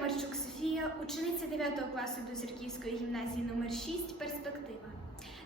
Марчук Софія, учениця 9 класу Дозірківської гімназії номер 6 Перспектива.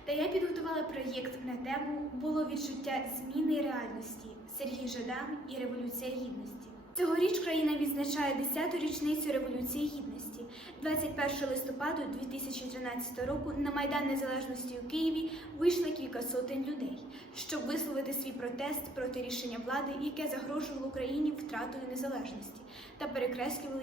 Та я підготувала проєкт на тему Було відчуття зміни реальності Сергій Жадан і Революція Гідності. Цьогоріч країна відзначає 10-ту річницю Революції Гідності. 21 листопаду 2013 року на Майдан Незалежності у Києві вийшло кілька сотень людей, щоб висловити свій протест проти рішення влади, яке загрожувало Україні втратою незалежності та перекреслювало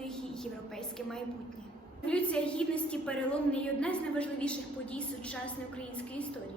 її європейське майбутнє. Революція гідності переломна і одна з найважливіших подій сучасної української історії.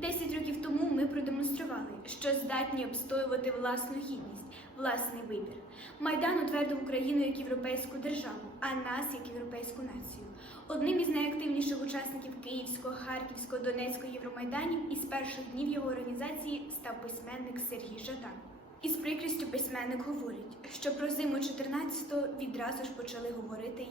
Десять років тому ми продемонстрували, що здатні обстоювати власну гідність, власний вибір. Майдан утвердив Україну як європейську державу, а нас як європейську націю. Одним із найактивніших учасників Київського, Харківського, Донецького Євромайданів із перших днів його організації став письменник Сергій Жадан. Із прикрістю письменник говорить, що про зиму 14-го відразу ж почали говорити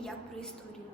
як про історію.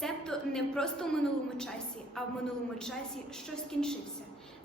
Себто не просто в минулому часі, а в минулому часі, що скінчився,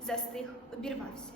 застиг, обірвався.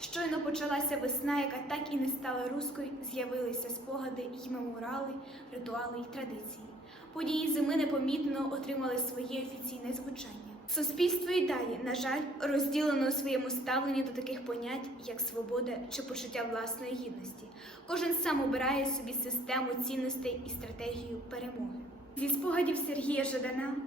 Щойно почалася весна, яка так і не стала руською, з'явилися спогади й меморали, ритуали й традиції. Події зими непомітно отримали своє офіційне звучання. Суспільство і далі, на жаль, розділено у своєму ставленні до таких понять, як свобода чи почуття власної гідності. Кожен сам обирає собі систему цінностей і стратегію перемоги. Зі спогадів Сергія Жадана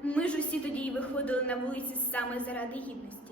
ми ж усі тоді й виходили на вулиці саме заради гідності,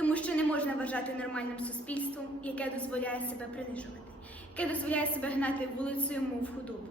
тому що не можна вважати нормальним суспільством, яке дозволяє себе принижувати, яке дозволяє себе гнати вулицею, мов худобу.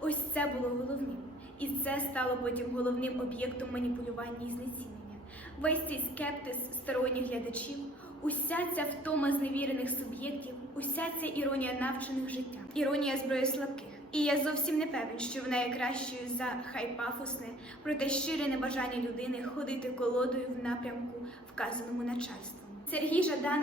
Ось це було головним, і це стало потім головним об'єктом маніпулювання і знецінення. Весь цей скептиз сторонніх глядачів, уся ця втома зневірених суб'єктів, уся ця іронія навчених життям, іронія зброї слабких. І я зовсім не певен, що вона є кращою за хай пафосне, проте щире небажання людини ходити колодою в напрямку, вказаному начальством. Сергій Жадан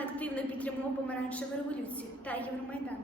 активно підтримував помаранчеву революцію та Євромайдан.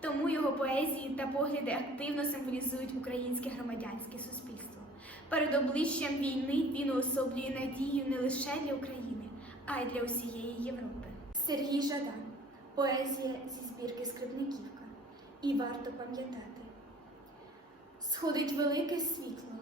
Тому його поезії та погляди активно символізують українське громадянське суспільство. Перед обличчям війни він уособлює надію не лише для України, а й для усієї Європи. Сергій Жадан, поезія зі збірки Скрипниківка. І варто пам'ятати. Сходить велике світло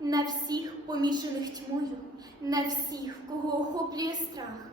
на всіх, помічених тьмою, на всіх, кого охоплює страх,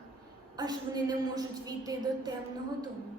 аж вони не можуть війти до темного дому,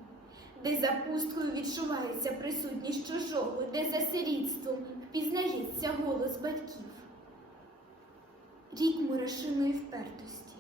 де за пусткою відчувається присутність чужого, де за сирітством впізнається голос батьків. Рік мурашиної впертості,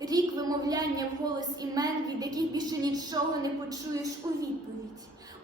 рік вимовляння вголос імен, від яких більше нічого не почуєш у відповідь.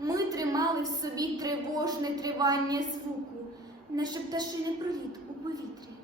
Ми тримали в собі тривожне тривання звуку, наче пташиний проліт у повітрі,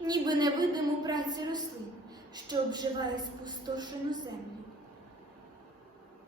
ніби невидиму працю рослин, що обживає спустошену землю.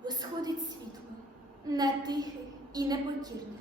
Бо сходить світло на тихих і непокірних,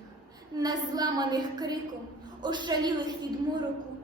на зламаних криком, ошалілих від мороку,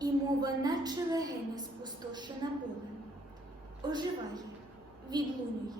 і мова, наче легеня спустошена болем, оживає, відлунює,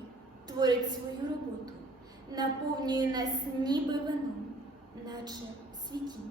творить свою роботу наповнює нас ніби вином, наче світіння.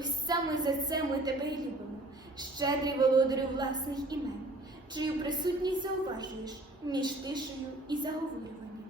Ось саме за це ми тебе й любимо, щедрий володарю власних імен, чию присутність зауважуєш між тишею і заговорюванням,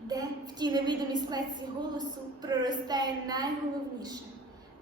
де в тій невідомій складці голосу проростає найголовніше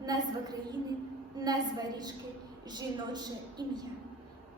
назва країни, назва річки, жіноче ім'я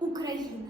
Україна.